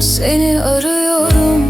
Seni arıyorum.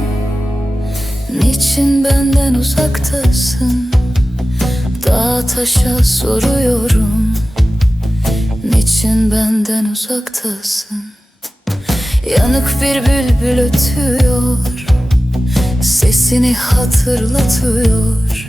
Niçin benden uzaktasın? Dağa taşa soruyorum. Niçin benden uzaktasın? Yanık bir bülbül ötüyor. Sesini hatırlatıyor.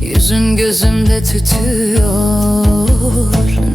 Yüzün gözümde tütüyor.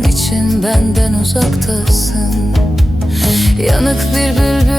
Niçin benden uzaktasın? Yanık bir bülbül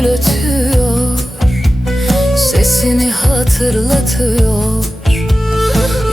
hatırlatıyor.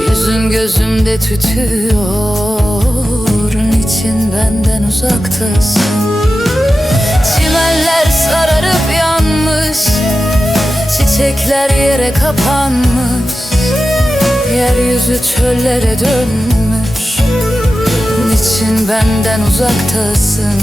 Yüzün gözümde tütüyor. Niçin benden uzaktasın? Çimenler sararıp yanmış. Çiçekler yere kapanmış. Yeryüzü çöllere dönmüş. Niçin benden uzaktasın?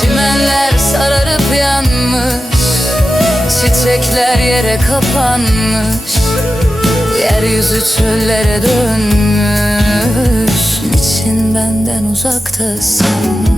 Çimenler sararıp yanmış Çiçekler yere kapanmış Yeryüzü çöllere dönmüş. Niçin benden uzaktasın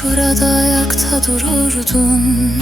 Şurada ayakta dururdun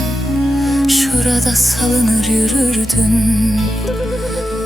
Şurada salınır yürürdün.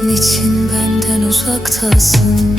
Niçin benden uzaktasın?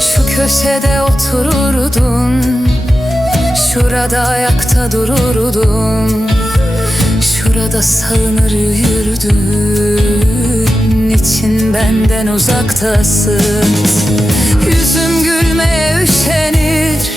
Şu köşede otururdun Şurada ayakta dururdun. Şurada salınır yürürdün. Niçin benden uzaktasın? Yüzüm gülmeye üşenir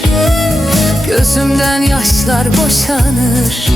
Gözümden yaşlar boşanır.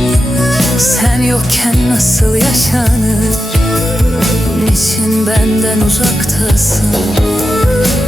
Sen yokken nasıl yaşanır? Niçin benden uzaktasın?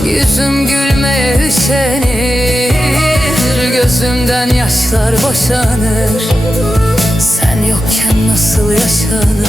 Yüzüm gülmeye üşenir. Gözümden yaşlar boşanır. Sen yokken nasıl yaşanır?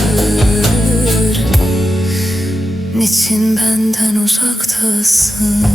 Niçin benden uzaktasın